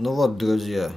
Ну вот, друзья,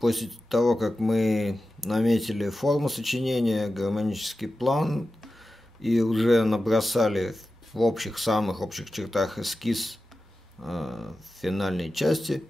после того, как мы наметили форму сочинения, гармонический план и уже набросали в общих, самых общих чертах эскиз э, финальной части,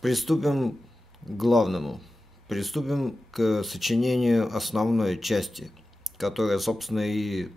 приступим к главному. Приступим к сочинению основной части, которая, собственно, и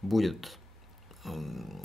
будет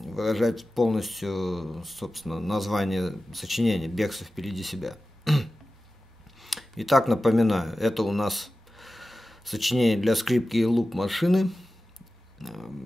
выражать полностью, собственно, название сочинения «Бегство впереди себя». Итак, напоминаю, это у нас сочинение для скрипки и луп машины.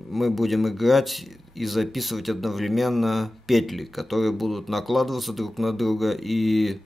Мы будем играть и записывать одновременно петли, которые будут накладываться друг на друга, и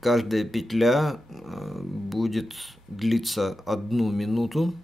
каждая петля э, будет длиться одну минуту.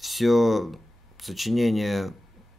Все сочинение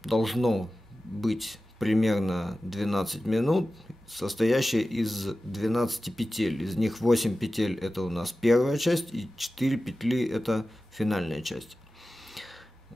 должно быть примерно 12 минут, состоящее из 12 петель. Из них 8 петель это у нас первая часть, и 4 петли это финальная часть.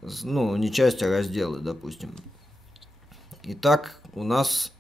Ну, не часть, а разделы, допустим. Итак, у нас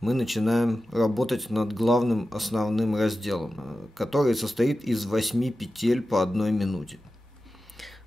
мы начинаем работать над главным основным разделом, который состоит из 8 петель по одной минуте.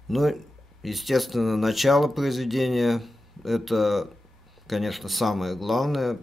Ну, естественно, начало произведения – это, конечно, самое главное,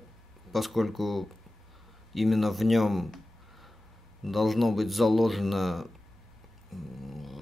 поскольку именно в нем должно быть заложено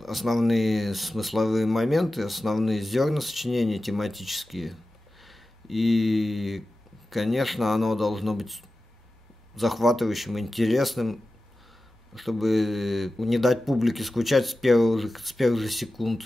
основные смысловые моменты, основные зерна сочинения тематические. И, конечно, оно должно быть захватывающим, интересным, чтобы не дать публике скучать с первых же, с первых же секунд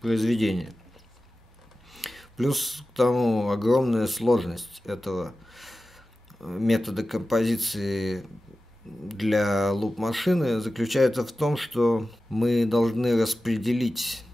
произведения. Плюс к тому огромная сложность этого метода композиции для луп-машины заключается в том, что мы должны распределить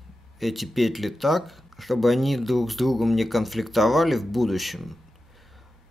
эти петли так, чтобы они друг с другом не конфликтовали в будущем.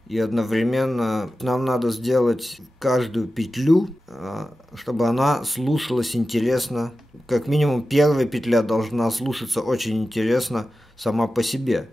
И одновременно нам надо сделать каждую петлю, а, чтобы она слушалась интересно. Как минимум первая петля должна слушаться очень интересно сама по себе.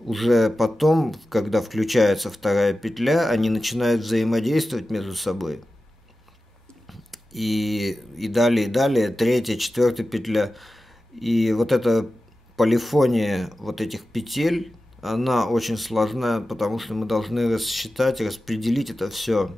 Уже потом, когда включается вторая петля, они начинают взаимодействовать между собой. И, и далее, и далее, третья, четвертая петля. И вот эта полифония вот этих петель, она очень сложная, потому что мы должны рассчитать, распределить это все.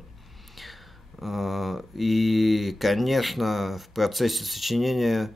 А, и, конечно, в процессе сочинения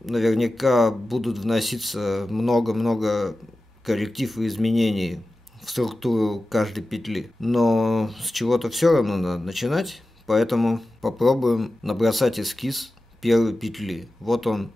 наверняка будут вноситься много-много корректив и изменений в структуру каждой петли. Но с чего-то все равно надо начинать, поэтому попробуем набросать эскиз первой петли. Вот он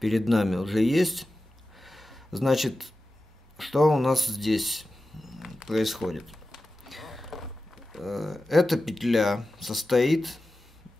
перед нами уже есть. Значит, что у нас здесь происходит? Э, эта петля состоит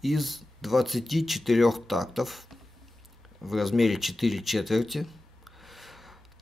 из 24 тактов в размере 4 четверти.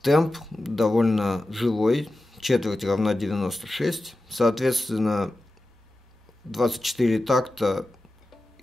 Темп довольно живой, четверть равна 96. Соответственно, 24 такта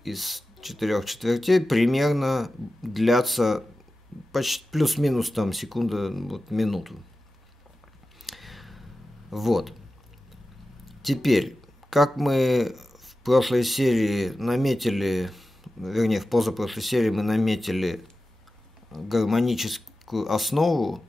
из 4 четвертей примерно длятся почти плюс-минус там секунда, вот минуту. Вот. Теперь, как мы в прошлой серии наметили, вернее, в позапрошлой серии мы наметили гармоническую основу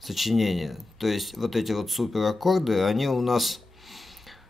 сочинения, то есть вот эти вот супераккорды, они у нас,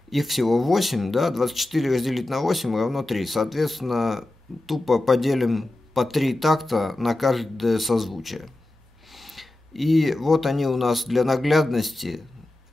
их всего 8, да, 24 разделить на 8 равно 3. Соответственно, тупо поделим по 3 такта на каждое созвучие. И вот они у нас для наглядности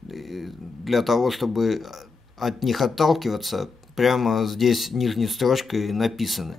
для того, чтобы от них отталкиваться, прямо здесь нижней строчкой написаны.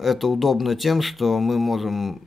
Это удобно тем, что мы можем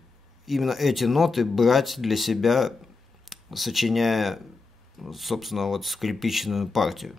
именно эти ноты брать для себя, сочиняя, собственно, вот скрипичную партию.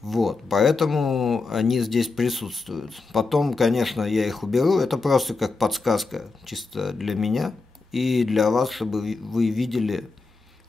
Вот, поэтому они здесь присутствуют. Потом, конечно, я их уберу. Это просто как подсказка, чисто для меня и для вас, чтобы вы видели,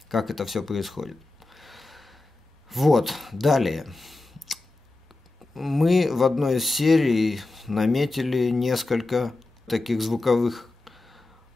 как это все происходит. Вот, далее. Мы в одной из серий наметили несколько таких звуковых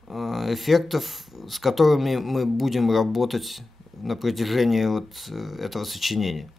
эффектов, с которыми мы будем работать на протяжении вот э, этого сочинения.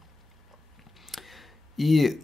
И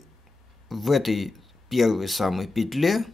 в этой первой самой петле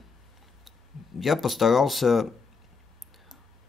я постарался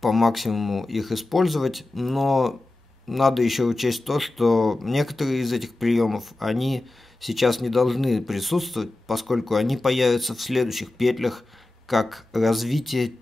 по максимуму их использовать, но надо еще учесть то, что некоторые из этих приемов, они сейчас не должны присутствовать, поскольку они появятся в следующих петлях как развитие э,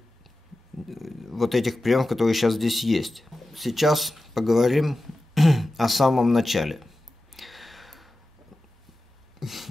вот этих приемов, которые сейчас здесь есть. Сейчас поговорим о самом начале.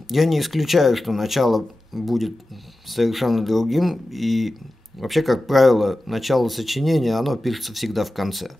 Я не исключаю, что начало будет совершенно другим, и вообще, как правило, начало сочинения, оно пишется всегда в конце.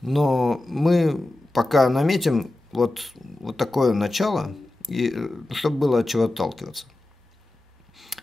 Но мы пока наметим вот, вот такое начало, и, чтобы было от чего отталкиваться.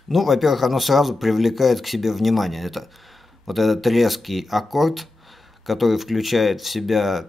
Ну, во-первых, оно сразу привлекает к себе внимание. Это вот этот резкий аккорд, который включает в себя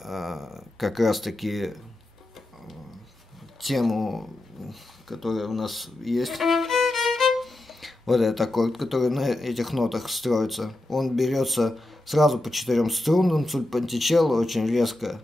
э, как раз-таки э, тему, которая у нас есть. Вот этот аккорд, который на этих нотах строится. Он берется сразу по четырем струнам, сульпантичелло, очень резко.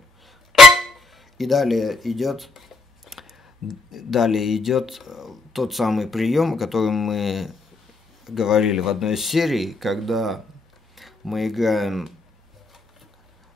И далее идет, далее идет тот самый прием, о котором мы говорили в одной из серий, когда мы играем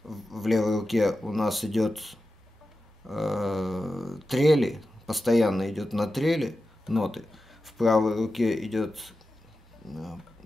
в левой руке у нас идет э, трели, постоянно идет на трели ноты, в правой руке идет э,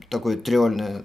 такой триольное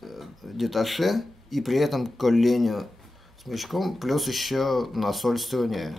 э, деташе, и при этом коленю смычком, плюс еще на соль струне.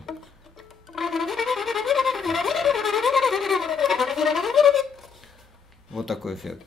Вот такой эффект.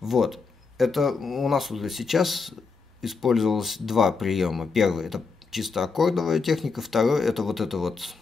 Вот. Это у нас уже сейчас использовалось два приема. Первый это чисто аккордовая техника, второй это вот это вот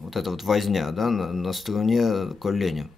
вот эта вот возня да, на, на струне колени.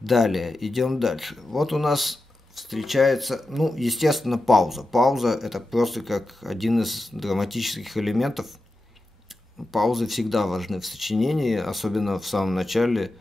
Далее, идем дальше. Вот у нас встречается, ну, естественно, пауза. Пауза – это просто как один из драматических элементов. Паузы всегда важны в сочинении, особенно в самом начале.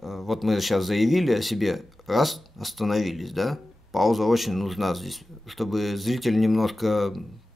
Э, вот мы сейчас заявили о себе, раз, остановились, да? Пауза очень нужна здесь, чтобы зритель немножко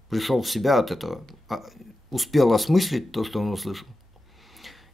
пришел в себя от этого, а, успел осмыслить то, что он услышал.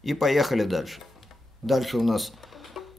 И поехали дальше. Дальше у нас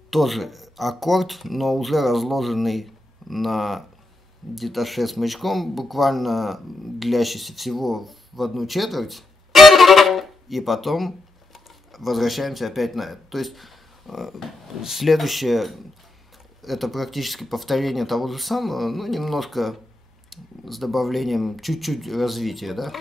тоже аккорд, но уже разложенный на деташе с маячком, буквально длящийся всего в одну четверть, и потом возвращаемся опять на это. То есть следующее это практически повторение того же самого, но немножко с добавлением чуть-чуть развития, да.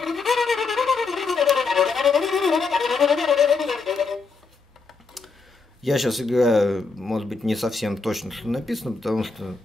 Я сейчас играю, может быть, не совсем точно, что написано, потому что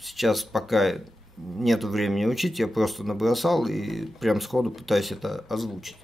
сейчас пока нет времени учить, я просто набросал и прям сходу пытаюсь это озвучить.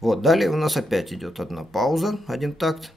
Вот, далее у нас опять идет одна пауза, один такт,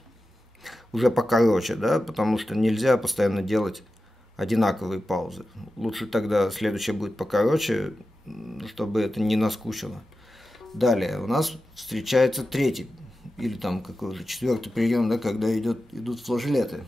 уже покороче, да, потому что нельзя постоянно делать одинаковые паузы. Лучше тогда следующее будет покороче, чтобы это не наскучило. Далее у нас встречается третий или там какой же четвертый прием, да, когда идет, идут флажолеты.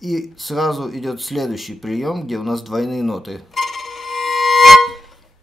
И сразу идет следующий прием, где у нас двойные ноты.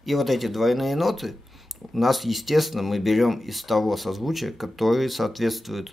И вот эти двойные ноты у нас, естественно, мы берем из того созвучия, который соответствует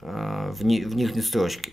э, в, ни, в нижней строчке.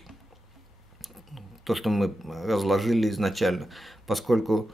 То, что мы разложили изначально. Поскольку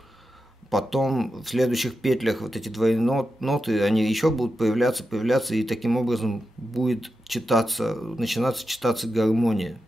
потом в следующих петлях вот эти двойные ноты, они еще будут появляться, появляться, и таким образом будет читаться, начинаться читаться гармония.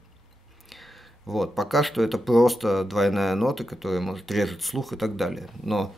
Вот, пока что это просто двойная нота, которая может режет слух и так далее. Но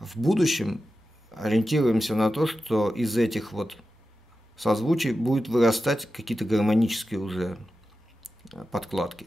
в будущем ориентируемся на то, что из этих вот созвучий будет вырастать какие-то гармонические уже подкладки.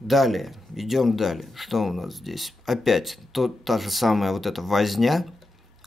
Далее, идем далее. Что у нас здесь? Опять то, та же самая вот эта возня,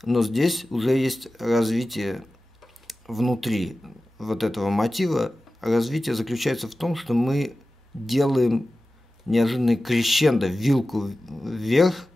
но здесь уже есть развитие внутри вот этого мотива. Развитие заключается в том, что мы делаем неожиданный крещендо, вилку вверх,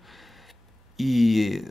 и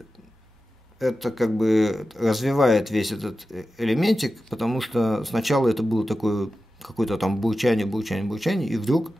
это как бы развивает весь этот э, элементик, потому что сначала это было такое какое-то там бурчание, бурчание, бурчание, и вдруг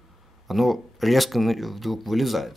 оно резко вдруг вылезает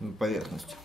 на поверхность.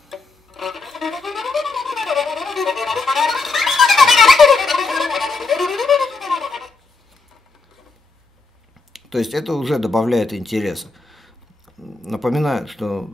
То есть это уже добавляет интереса. Напоминаю, что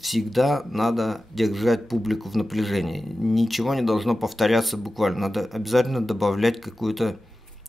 всегда надо держать публику в напряжении. Ничего не должно повторяться буквально. Надо обязательно добавлять какой-то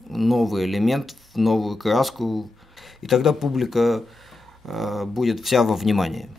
новый элемент, новую краску. И тогда публика э, будет вся во внимании.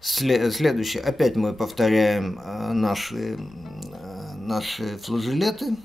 Следующее. Опять мы повторяем э, наши, э, наши флажелеты.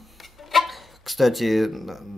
Кстати,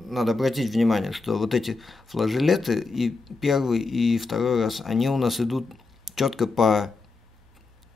надо обратить внимание, что вот эти флажелеты, и первый, и второй раз, они у нас идут четко по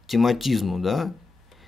тематизму, да?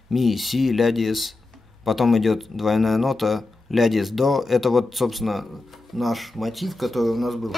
Ми, си, ля диез. Потом идет двойная нота, ля диез, до. Это вот, собственно, наш мотив, который у нас был.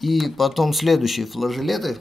И потом следующие флажелеты.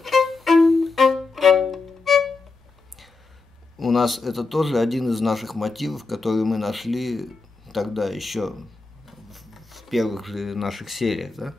У нас это тоже один из наших мотивов, который мы нашли тогда еще в первых же наших сериях. Да?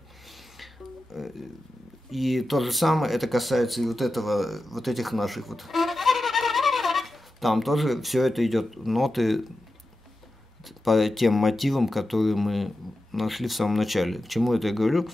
И то же самое, это касается и вот этого, вот этих наших вот. Там тоже все это идет ноты по тем мотивам, которые мы нашли в самом начале. К чему это я говорю?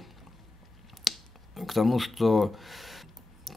К тому, что,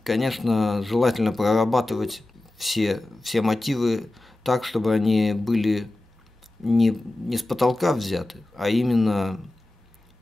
конечно, желательно прорабатывать все, все мотивы так, чтобы они были не, не с потолка взяты, а именно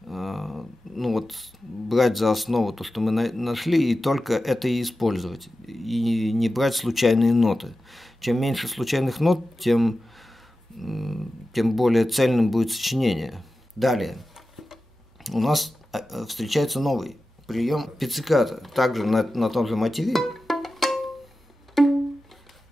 ну вот, брать за основу то, что мы на, нашли, и только это и использовать. И не брать случайные ноты. Чем меньше случайных нот, тем, тем более цельным будет сочинение. Далее. У нас э, встречается новый прием пицциката, также на, на том же мотиве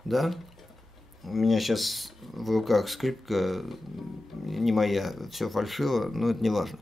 да. У меня сейчас в руках скрипка не моя, все фальшиво, но это не важно.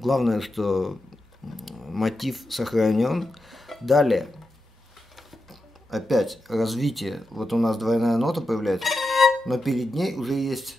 Главное, что мотив сохранен. Далее, опять развитие. Вот у нас двойная нота появляется, но перед ней уже есть...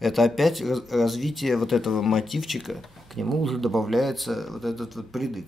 Это опять развитие вот этого мотивчика. К нему уже добавляется вот этот вот придык.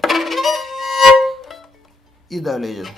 И далее идет.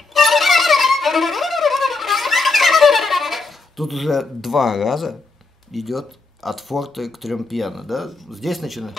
Тут уже два раза идет от форта к трем пьяно, да? Здесь начинает.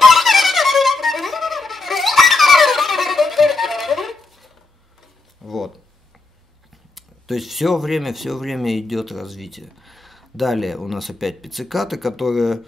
Вот. То есть все время, все время идет развитие. Далее у нас опять пиццикаты, которые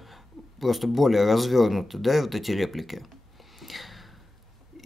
просто более развернуты, да, вот эти реплики.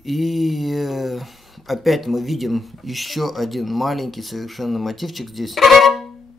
И э, опять мы видим еще один маленький совершенно мотивчик здесь.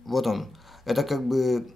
Вот он. Это как бы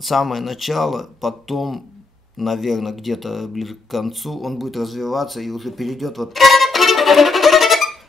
самое начало, потом, наверное, где-то ближе к концу он будет развиваться и уже перейдет вот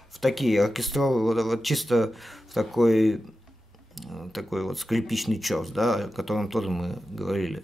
в такие оркестровые, вот, вот чисто в такой, такой вот скрипичный чес, да, о котором тоже мы говорили.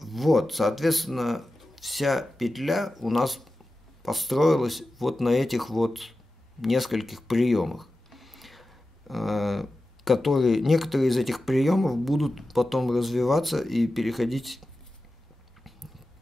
Вот, соответственно, вся петля у нас построилась вот на этих вот нескольких приемах, э, которые, некоторые из этих приемов будут потом развиваться и переходить,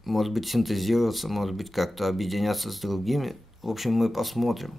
может быть, синтезироваться, может быть, как-то объединяться с другими. В общем, мы посмотрим.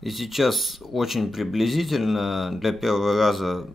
И сейчас очень приблизительно для первого раза,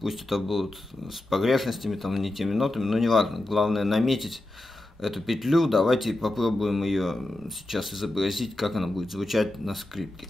пусть это будут с погрешностями, там не теми нотами, но не важно, главное наметить эту петлю, давайте попробуем ее сейчас изобразить, как она будет звучать на скрипке.